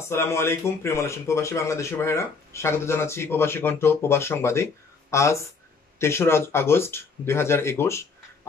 আসসালামু আলাইকুম, প্রিয় মালয়েশিয়ান প্রবাসী বাংলাদেশি ভাইরা স্বাগত জানাচ্ছি প্রবাসী কণ্ঠ, প্রবাস সংবাদে। আজ তেসরা আগস্ট দুই হাজার একুশ।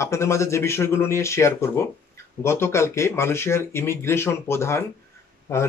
আপনাদের মাঝে যে বিষয়গুলো নিয়ে শেয়ার করব, গতকালকে মালয়েশিয়ার ইমিগ্রেশন প্রধান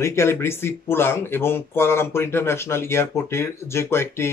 রিক্যালিব্রিসি পুলাং এবং কোয়ালালামপুর ইন্টারন্যাশনাল এয়ারপোর্টের যে কয়েকটি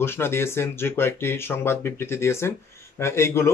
ঘোষণা দিয়েছেন, যে কয়েকটি সংবাদ বিবৃতি দিয়েছেন এইগুলো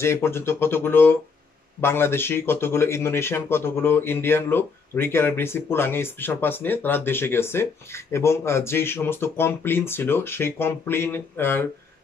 যে পর্যন্ত কতগুলো বাংলাদেশি কতগুলো ইন্দোনেশিয়ান, কতগুলো ইন্ডিয়ান লোক রিকার রিক্যালিব্রিসি পুলাঙে স্পেশাল পাস নিয়ে তারা দেশে গেছে। এবং যেই সমস্ত কমপ্লেন ছিল, সেই কমপ্লেন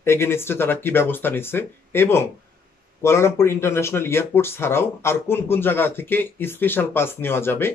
এগেনিস্টে তারা কি ব্যবস্থা নিচ্ছে? এবং কোয়ালালামপুর ইন্টারন্যাশনাল এয়ারপোর্ট ছাড়াও আর কোন কোন জায়গা থেকে স্পেশাল পাস নেওয়া যাবে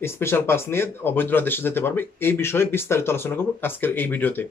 স্পেশাল পাস নিয়ে অবৈধরা দেশে যেতে পারবে, এই বিষয়ে বিস্তারিত আলোচনা করব আজকের এই ভিডিওতে।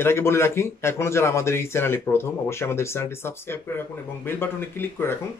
এর আগে বলে রাখি, এখনও যারা আমাদের এই চ্যানেলে প্রথম, অবশ্যই আমাদের চ্যানেলটি সাবস্ক্রাইব করে রাখুন এবং বেল বাটনে ক্লিক করে রাখুন।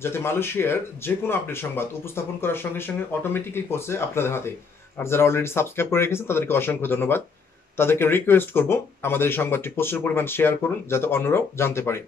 যাতে মালয়েশিয়ার যে কোনো আপডেট সংবাদ উপস্থাপন করার সঙ্গে সঙ্গে অটোমেটিকলি পৌঁছে আপনাদের হাতে। আর যারা অলরেডি সাবস্ক্রাইব করে রেখেছেন তাদেরকে অসংখ্য ধন্যবাদ। তাদেরকে রিকোয়েস্ট করব আমাদের এই সংবাদটি প্রচুর পরিমাণ শেয়ার করুন যাতে অন্যরাও জানতে পারে।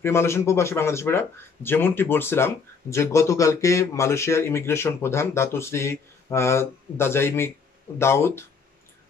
প্রিয় মালয়েশিয়ান প্রবাসী বাংলাদেশ বেড়া যেমনটি বলছিলাম যে গতকালকে মালয়েশিয়ার ইমিগ্রেশন প্রধান দাতুশ্রী দাজাইমি দাউদ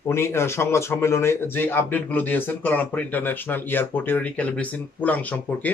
উনি সংবাদ সম্মেলনে যে আপডেটগুলো দিয়েছেন কোলালামপুর ইন্টারন্যাশনাল এয়ারপোর্টের রিক্যালিব্রেশন পুলাং সম্পর্কে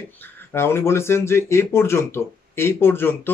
উনি বলেছেন যে এ পর্যন্ত এই পর্যন্ত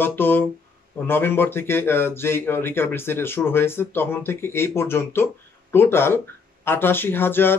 গত নভেম্বর থেকে যে রিক্যালিব্রেশন শুরু হয়েছে, তখন থেকে এই পর্যন্ত টোটাল আটাশি হাজার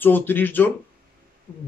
চৌত্রিশ জন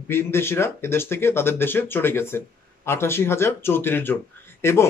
বিদেশিরা এদেশ থেকে তাদের দেশে চলে গেছেন আটাশি হাজার চৌত্রিশ জন। এবং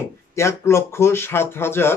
এক লক্ষ সাত হাজার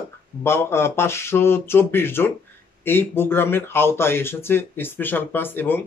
পাঁচশো চব্বিশ জন এই প্রোগ্রামের আওতায় এসেছে স্পেশাল পাস এবং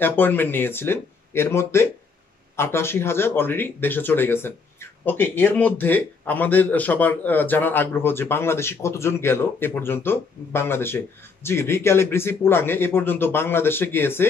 অ্যাপয়েন্টমেন্ট নিয়েছিলেন। এর মধ্যে আটাশি হাজার অলরেডি দেশে চলে গেছেন। ওকে এর মধ্যে আমাদের সবার জানার আগ্রহ যে বাংলাদেশে কতজন গেল এ পর্যন্ত? বাংলাদেশে। জি, রিক্যালিব্রিসি পুলাঙে এ পর্যন্ত বাংলাদেশে গিয়েছে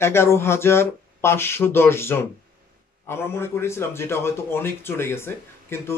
এগারো হাজার পাঁচশো দশ জন। আমরা মনে করেছিলাম যেটা হয়তো অনেক চলে গেছে, কিন্তু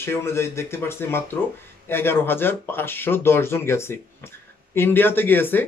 সে অনুযায়ী দেখতে পাচ্ছি মাত্র এগারো হাজার পাঁচশো দশ জন গেছে। ইন্ডিয়াতে গিয়েছে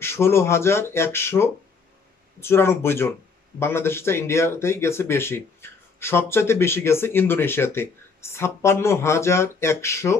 ষোলো হাজার একশো চুরানব্বই জন। বাংলাদেশের চেয়ে ইন্ডিয়াতেই গেছে বেশি। সবচাইতে বেশি গেছে ইন্দোনেশিয়াতে। ছাপ্পান্ন হাজার একশো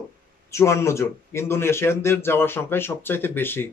চুয়ান্ন জন। ইন্দোনেশিয়ানদের যাওয়ার সংখ্যায় সবচাইতে বেশি।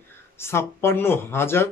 ছাপ্পান্ন হাজার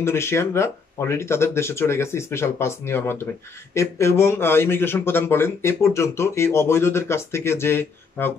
ইন্দোনেশিয়ানরা অলরেডি তাদের দেশে চলে গেছে স্পেশাল পাস নেওয়ার মাধ্যমে। এবং ইমিগ্রেশন প্রধান বলেন, এ পর্যন্ত এই অবৈধদের কাছ থেকে যে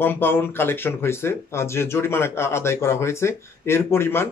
কম্পাউন্ড কালেকশন হয়েছে যে জরিমানা আদায় করা হয়েছে, এর পরিমাণ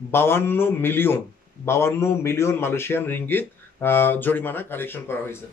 বাউান্ন মিলিয়ন বাউান্ন মিলিয়ন মালয়েশিয়ান রিঙ্গিত জরিমানা কালেকশন করা হয়েছে।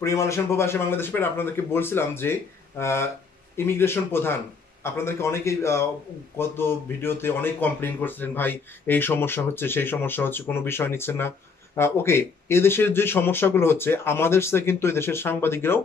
প্রিয় মালয়েশিয়ান প্রবাসী বাংলাদেশে পেয়ে আপনাদেরকে বলছিলাম যে ইমিগ্রেশন প্রধান, আপনাদেরকে অনেকেই গত ভিডিওতে অনেক কমপ্লেন করছিলেন, ভাই, এই সমস্যা হচ্ছে, সেই সমস্যা হচ্ছে, কোনো বিষয় নিচ্ছেন না। ওকে, এদেশের যে সমস্যাগুলো হচ্ছে, আমাদের সে কিন্তু এদেশের সাংবাদিকরাও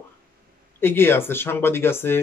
এগিয়ে আছে। সাংবাদিক আছে,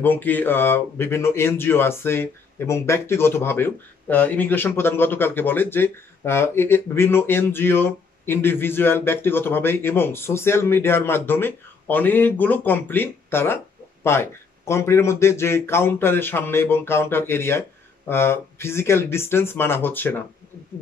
এবং কি বিভিন্ন এনজিও আছে, এবং ব্যক্তিগতভাবেও ইমিগ্রেশন প্রধান গতকালকে বলে যে বিভিন্ন এনজিও ইন্ডিভিজুয়াল ব্যক্তিগতভাবে এবং সোশ্যাল মিডিয়ার মাধ্যমে অনেকগুলো কমপ্লেন তারা পায়। কমপ্লেনের মধ্যে যে কাউন্টারের সামনে এবং কাউন্টার এরিয়ায় ফিজিক্যাল ডিস্টেন্স মানা হচ্ছে না।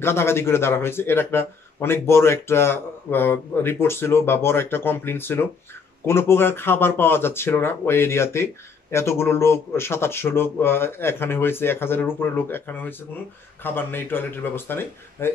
গাদাগাদি করে দাঁড়া হয়েছে। এর একটা অনেক বড় একটা রিপোর্ট ছিল বা বড় একটা কমপ্লেন ছিল। কোনো প্রকার খাবার পাওয়া যাচ্ছিল না ওই এরিয়াতে এতগুলো লোক সাত আটশো লোক এখানে হয়েছে, এক হাজারের উপরে লোক এখানে হয়েছে। কোনো খাবার নেই টয়লেটের ব্যবস্থা নেই।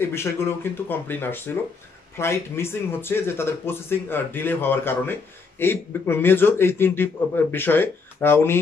এই বিষয়গুলো কিন্তু কমপ্লেন আসছিল। ফ্লাইট মিসিং হচ্ছে যে তাদের প্রসেসিং ডিলে হওয়ার কারণে। এই মেজর এই তিনটি বিষয়ে উনি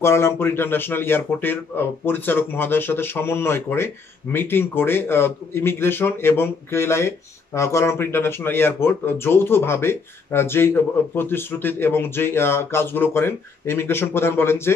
কুয়ালালামপুর ইন্টারন্যাশনাল এয়ারপোর্টের পরিচালক মহোদয়ের সাথে সমন্বয় করে মিটিং করে ইমিগ্রেশন এবং কেলায় কুয়ালালামপুর ইন্টারন্যাশনাল এয়ারপোর্ট যৌথভাবে যেই প্রতিশ্রুতি এবং যেই কাজগুলো করেন ইমিগ্রেশন প্রধান বলেন যে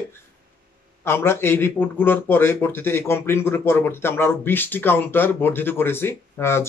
আমরা এই রিপোর্টগুলোর পরবর্তীতে এই কমপ্লেনগুলোর পরবর্তীতে আমরা আরও বিশটি কাউন্টার বর্ধিত করেছি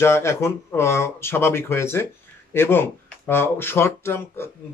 যা এখন স্বাভাবিক হয়েছে। এবং শর্ট টার্ম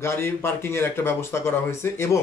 গাড়ি পার্কিং এর একটা ব্যবস্থা করা হয়েছে এবং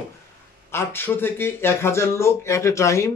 আটশো থেকে এক হাজার লোক at a time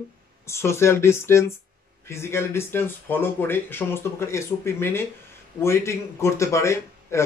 social distance physical distance follow করে সমস্ত প্রকার এসওপি মেনে ওয়েটিং করতে পারে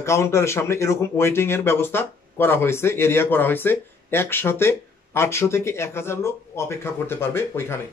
কাউন্টারের সামনে এরকম ওয়েটিং এর ব্যবস্থা করা হয়েছে এরিয়া করা হয়েছে। একসাথে আটশো থেকে এক হাজার লোক অপেক্ষা করতে পারবে ওইখানে।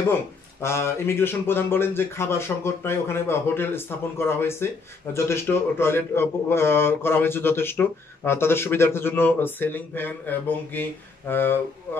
এবং ইমিগ্রেশন প্রধান বলেন যে খাবার সংকট নাই, ওখানে হোটেল স্থাপন করা হয়েছে। যথেষ্ট টয়লেট করা হয়েছে যথেষ্ট। তাদের সুবিধার্থের জন্য সেলিং ফ্যান এবং কি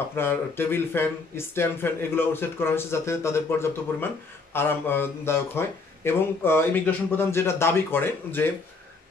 আপনার টেবিল ফ্যান স্ট্যান্ড ফ্যান এগুলো সেট করা হয়েছে যাতে তাদের পর্যাপ্ত পরিমাণ আরামদায়ক হয়। এবং ইমিগ্রেশন প্রধান যেটা দাবি করেন যে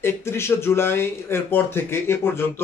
একত্রিশে জুলাই এর পর থেকে এ পর্যন্ত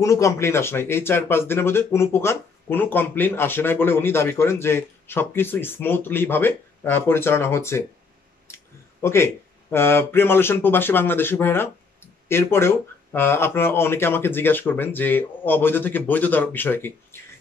কোনো কমপ্লেন আসে নাই। এই চার পাঁচ দিনের মধ্যে কোনো প্রকার কোনো কমপ্লেন আসে নাই বলে উনি দাবি করেন যে সবকিছু স্মুথলি ভাবে পরিচালনা হচ্ছে। ওকে প্রিয় মালয়েশিয়ান প্রবাসী বাংলাদেশি ভাইরা এরপরেও আপনারা অনেকে আমাকে জিজ্ঞাসা করবেন যে অবৈধ থেকে বৈধতার বিষয় কি?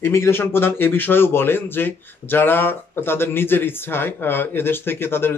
ইমিগ্রেশন প্রধান এ বিষয়েও বলেন যে যারা তাদের নিজের ইচ্ছায় এদেশ থেকে তাদের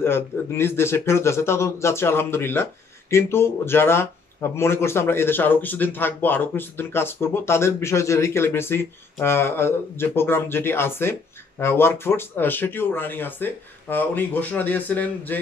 নিজ দেশে ফেরত যাচ্ছে তা তো যাচ্ছে আলহামদুলিল্লাহ। কিন্তু যারা মনে করছে আমরা এদেশে আরও কিছুদিন থাকব, আরও কিছুদিন কাজ করব। তাদের বিষয়ে যে রিক্যালিব্রেসি যে প্রোগ্রাম যেটি আছে ওয়ার্কফোর্স সেটিও রানিং আছে। উনি ঘোষণা দিয়েছিলেন যে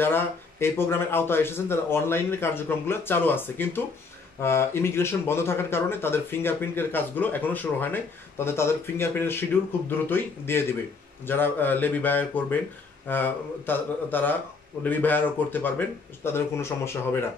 যারা এই প্রোগ্রামের আওতায় এসেছেন, তারা অনলাইনের কার্যক্রমগুলো চালু আছে। কিন্তু ইমিগ্রেশন বন্ধ থাকার কারণে তাদের ফিঙ্গারপ্রিন্টের কাজগুলো এখনও শুরু হয় নাই। তাদের তাদের ফিঙ্গারপ্রিন্টের শিডিউল খুব দ্রুতই দিয়ে দিবে। যারা লেবি ব্যয় করবেন তারা লেবি ব্যয়ও করতে পারবেন তাদের কোনো সমস্যা হবে না।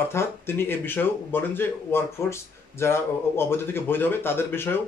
অর্থাৎ তিনি এ বিষয়েও বলেন যে ওয়ার্কফোর্স যারা অবৈধ থেকে বৈধ হবে, তাদের বিষয়েও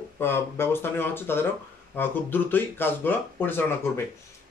ব্যবস্থা নেওয়া হচ্ছে, তাদেরও খুব দ্রুতই কাজগুলো পরিচালনা করবে।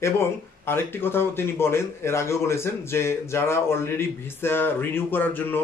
এবং আরেকটি কথাও তিনি বলেন, এর আগেও বলেছেন যে যারা অলরেডি ভিসা রিনিউ করার জন্য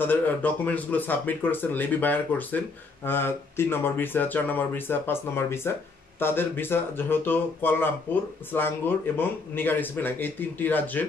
তাদের ডকুমেন্টসগুলো সাবমিট করেছেন লেবি বায়ার করছেন তিন নম্বর ভিসা চার নম্বর ভিসা পাঁচ নম্বর ভিসা তাদের ভিসা যেহেতু কোয়ালালামপুর স্লাঙ্গুর এবং নিগারি সিপিলাং এই তিনটি রাজ্যের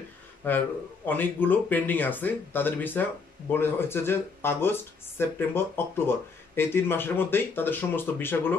অনেকগুলো পেন্ডিং আছে। তাদের ভিসা বলে হয়েছে যে আগস্ট, সেপ্টেম্বর, অক্টোবর। এই তিন মাসের মধ্যেই তাদের সমস্ত ভিসাগুলো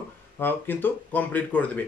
কিন্তু কমপ্লিট করে দেবে।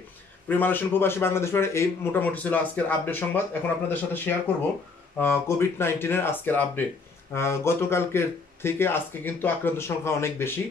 প্রিয় মালয়েশিয়ান প্রবাসী বাংলাদেশের এই মোটামুটি ছিল আজকের আপডেট সংবাদ। এখন আপনাদের সাথে শেয়ার করব কোভিড নাইন্টিনের আজকের আপডেট গতকালকে থেকে আজকে কিন্তু আক্রান্ত সংখ্যা অনেক বেশি।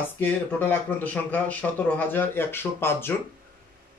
আজকে টোটাল আক্রান্ত সংখ্যা সতেরো হাজার একশো পাঁচজন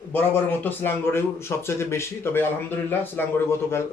বরাবরের মতো সিলাঙ্গড়েও সবচাইতে বেশি। তবে আলহামদুলিল্লাহ সিলাঙ্গড়ে গতকাল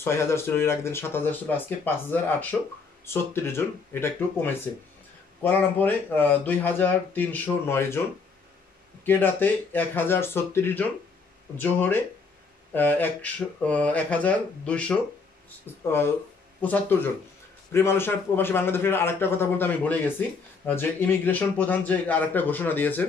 ছয় হাজার ছিল, এর একদিন সাত হাজার ছিল, আজকে পাঁচ হাজার আটশো ছত্রিশ জন, এটা একটু কমেছে। কোয়ালালামপুরে দুই হাজার তিনশো নয় জন, কেডাতে এক হাজার ছত্রিশ জন, জোহরে একশো এক হাজার দুইশো পঁচাত্তর জন। প্রিয় মানুষের, প্রবাসী বাংলাদেশের, আরেকটা কথা বলতে আমি ভুলে গেছি যে ইমিগ্রেশন প্রধান যে আরেকটা ঘোষণা দিয়েছেন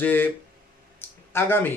যে আগামী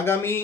আগামী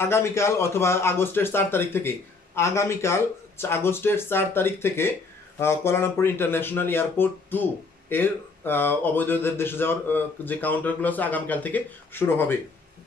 আগামীকাল অথবা আগস্টের চার তারিখ থেকে আগামীকাল আগস্টের চার তারিখ থেকে আহ, Kuala Lumpur international airport two এর অবৈধদের দেশে যাওয়ার যে কাউন্টারগুলো আছে আগামীকাল থেকে শুরু হবে।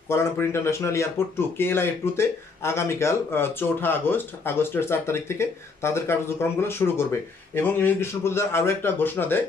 Kuala Lumpur international airport two KLI টুতে আগামীকাল চৌঠা আগস্ট আগস্টের চার তারিখ থেকে তাদের কার্যক্রমগুলো শুরু করবে। এবং ইমিগ্রেশন প্রতিদান আরও একটা ঘোষণা দেয়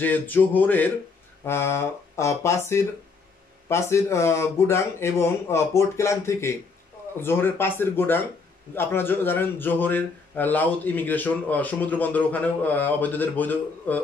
যে জোহরের পাসির পাসির গুডাং এবং পোর্ট কেলাং থেকে জোহরের পাশের গুডাং আপনারা জানেন জোহরের লাউথ ইমিগ্রেশন সমুদ্র বন্দর ওখানেও অবৈধদের বৈধ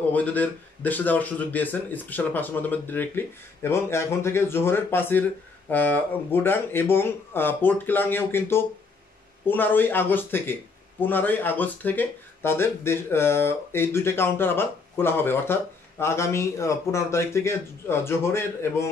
অবৈধদের দেশে যাওয়ার সুযোগ দিয়েছেন স্পেশাল ফাঁসের মাধ্যমে ডিরেক্টলি এবং এখন থেকে জোহরের পাশের গুডাং এবং পোর্ট কেলাংয়েও কিন্তু পনেরোই আগস্ট থেকে, পনেরোই আগস্ট থেকে তাদের দেশ এই দুইটা কাউন্টার আবার খোলা হবে। অর্থাৎ আগামী পনেরো তারিখ থেকে জোহরের এবং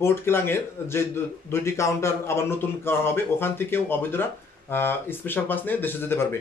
পোর্ট কেলাংয়ের যে দুইটি কাউন্টার আবার নতুন করা হবে, ওখান থেকেও অবৈধরা স্পেশাল পাস নিয়ে দেশে যেতে পারবে।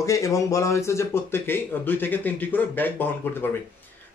ওকে এবং বলা হয়েছে যে প্রত্যেকেই দুই থেকে তিনটি করে ব্যাগ বহন করতে পারবে।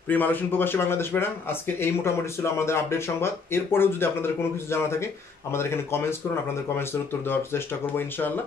প্রিয় মালয়েশিয়ান প্রবাসী বাংলাদেশ বেড়া আজকে এই মোটামুটি ছিল আমাদের আপডেট সংবাদ। এরপরেও যদি আপনাদের কোনো কিছু জানা থাকে, আমাদের এখানে কমেন্টস করুন, আপনাদের কমেন্টসের উত্তর দেওয়ার চেষ্টা করব ইনশাআল্লাহ।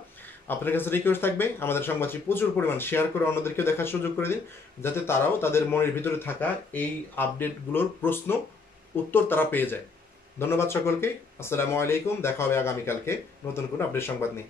আপনার কাছে রিকোয়েস্ট থাকবে, আমাদের সংবাদটি প্রচুর পরিমাণ শেয়ার করে অন্যদেরকে দেখার সুযোগ করে দিন, যাতে তারাও তাদের মনের ভিতরে থাকা এই আপডেটগুলোর প্রশ্ন, উত্তর তারা পেয়ে যায়। ধন্যবাদ সকলকে। আসসালামু আলাইকুম। দেখা হবে আগামীকালকে নতুন কোনো আপডেট সংবাদ নিয়ে।